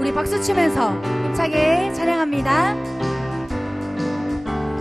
우리 박수 치면서 힘차게 찬양합니다.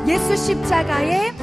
예수 십자가에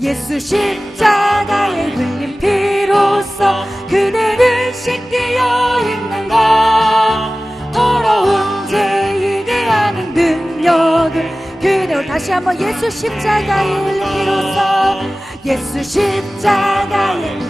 예수 십자가에 흘린 피로써 그대를 씻기어 있는가 더러운 죄이게 하는 능력을 그대로 다시 한번 예수 십자가에 흘린 피로써 예수 십자가에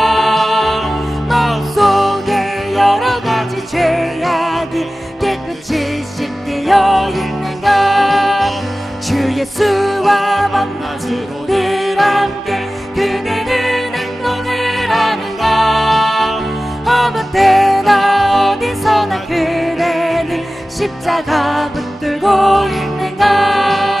예수와 만나지로 늘 함께 그대는 행동을 하는가? 어느 때나 어디서나 그대는 십자가 붙들고 있는가?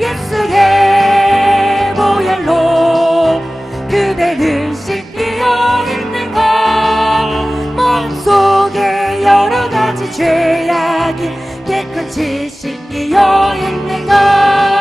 예수의 보혈로 그대를 씻기어 있는가? 마음속에 여러 가지 죄악이 깨끗이 씻기어 있는가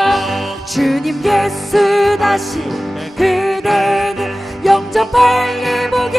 주님 예수 다시 그대는 영접할 예복이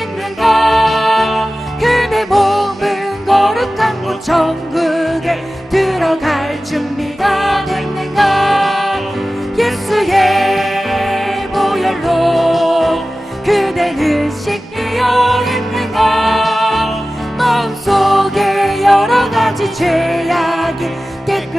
있는가? 그대 몸은 거룩한 곳 천국에 들어갈 준비가 됐는가? 예수의 보혈로 그대는 씻기어 있는가? 마음속에 여러 가지 죄악이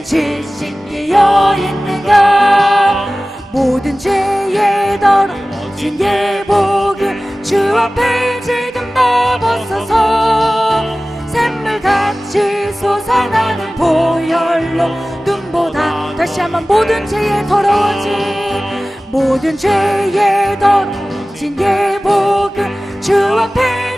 깨끗이 씻기어 있는가? 모든 죄에 더러워진 예복을 주 앞에 지금 다 벗어서 샘물같이 솟아나는 보혈로 눈보다 다시 한번 모든 죄에 더러워진 모든 죄에 더러워진 예복을 주 앞에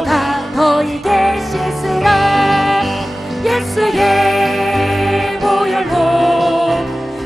보다 더 이게 씻으라 예수의 보혈로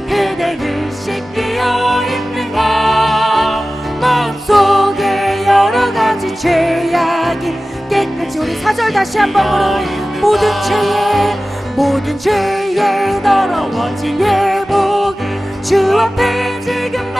그대를 씻기어 있는가 마음속에 여러 가지 죄악이 깨끗이 우리 사절 다시 한번 부르 모든 죄에 모든 죄에 더러워진 예복 주 앞에 지금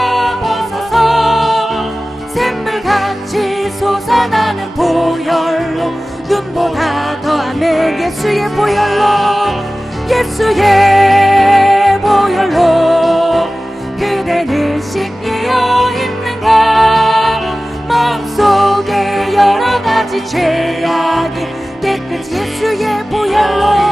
보혈로 눈보다 더하면 예수의 보혈로 예수의 보혈로 그대는 씻기어 있는가? 마음속에 여러 가지 죄악이 깨끗이 예수의 보혈로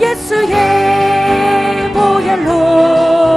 예수의 보혈로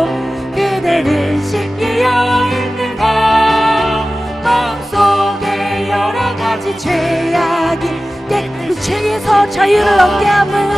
자유를 얻게 함은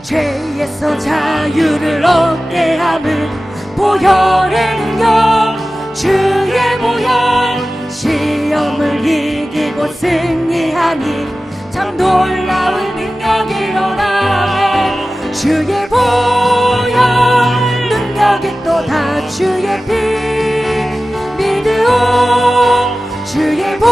죄에서 자유를 얻게 함은 보혈의 능력 주의 보혈 시험을 이기고 승리하니 참 놀라운 능력이 일어나네. 주의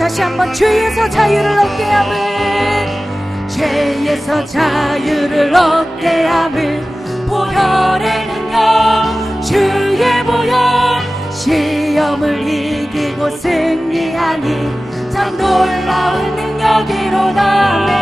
다시 한번 죄에서 자유를 얻게 함은 죄에서 자유를 얻게 함은 보혈의 능력 주의 보혈. 시험을 이기고 승리하니 참 놀라운 능력이로다.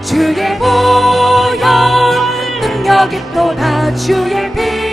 주의 보혈 능력이 또 다. 주의 피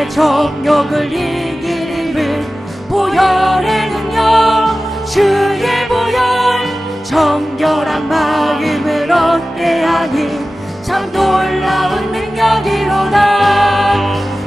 육체의 정욕을 이기는 보혈의 능력 주의 보혈 정결한 마음을 얻게 하니 참 놀라운 능력이로다.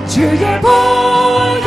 주의 보혈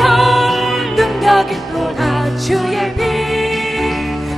능력이 또 다. 주의 피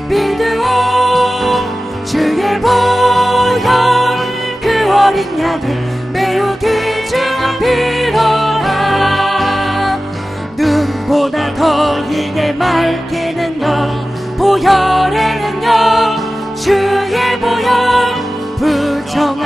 믿으오. 주의 보혈 그 어린 양 약에 매우 귀중한 피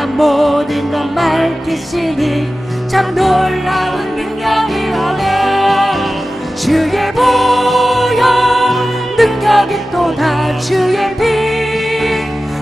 모든 것 맑히시니 참 놀라운 능력이로네 주의 보혈 능력이 또다. 주의 피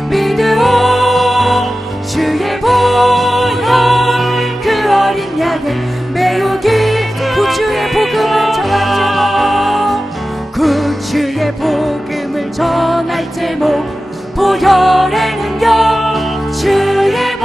믿으오 주의 보혈 그 어린 양을 매우 깊 구주의 복음을 전하죠 구주의 복음을 전할 제목 보혈에는요 주의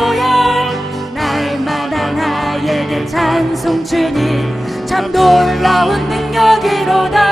보혈 날마다 나에게 찬송 주니 참 놀라운 능력이로다.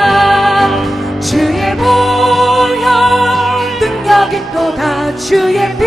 주의 보혈 능력이 또다. 주의 피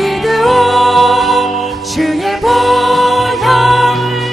믿으오. 주의 보혈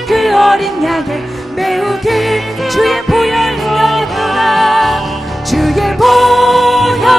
그 어린 양의 매우 긴 주의 보혈 능력이 또다. 주의 보혈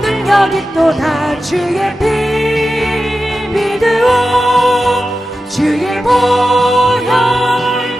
능력이 또다. 주의 피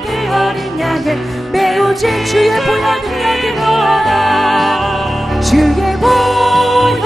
그 어린 양의 매우 진 주의 보혈 능력이 또다 주의 보혈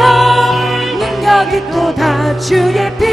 능력이 또다. 주의 피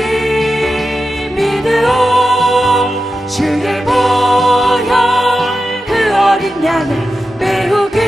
믿으오. 주의 보혈 그 어린 양을 귀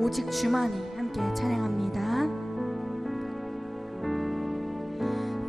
오직 주만이 함께 찬양합니다.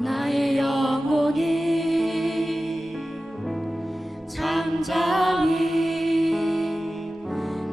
나의 영혼이 잠잠히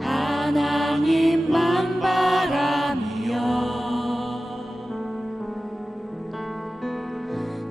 하나님만 바라며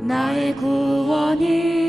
나의 구원이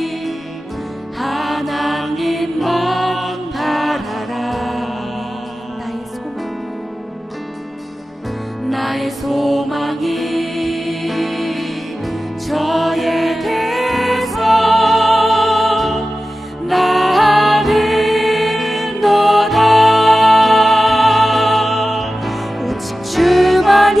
오직 주만이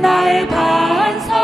나의 반석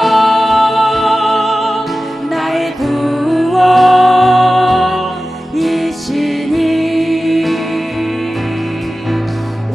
나의 구원이시니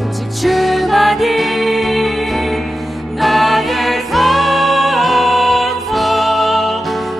오직 주만이 나의 산성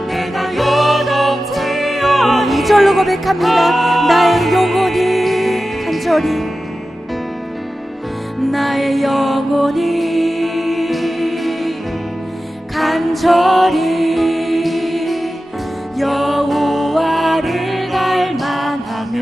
내가 요동치어 이절로 고백합니다. 나의 영혼이 간절히 나의 영혼이 간절히 여호와를 갈망하며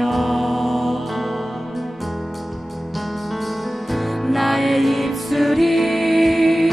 나의 입술이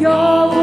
여호와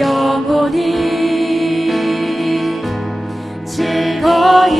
영혼이 즐거이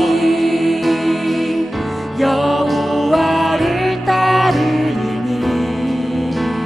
여호와를 따르니.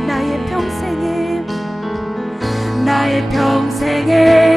나의 평생에 나의 평생에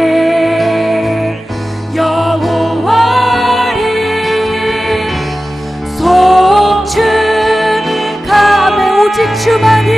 주만이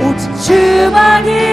오직 주만이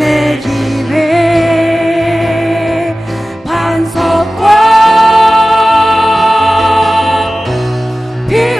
내 집에 반석과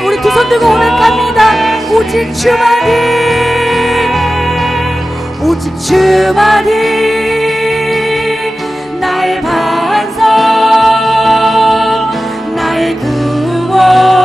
우리 두 손 들고 오늘 갑니다. 오직 주말이, 오직 주만이 나의 반성 날 구원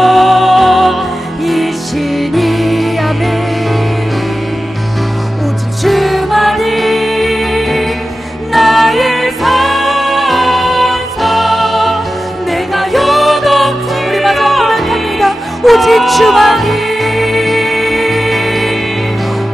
주만이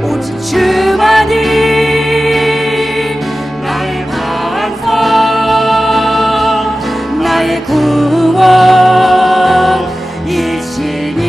오직 주만이 나의 반석 나의 구원 이시니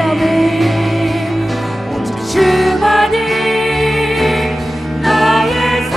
아멘. 오직 주만이 나의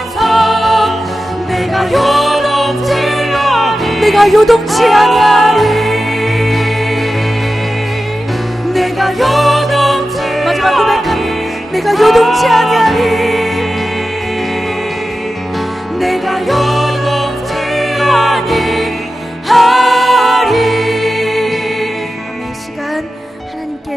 산성 내가 요동치 아니. 내가 요동치 아 마지막 고백합니다 내가 요동치 아니하리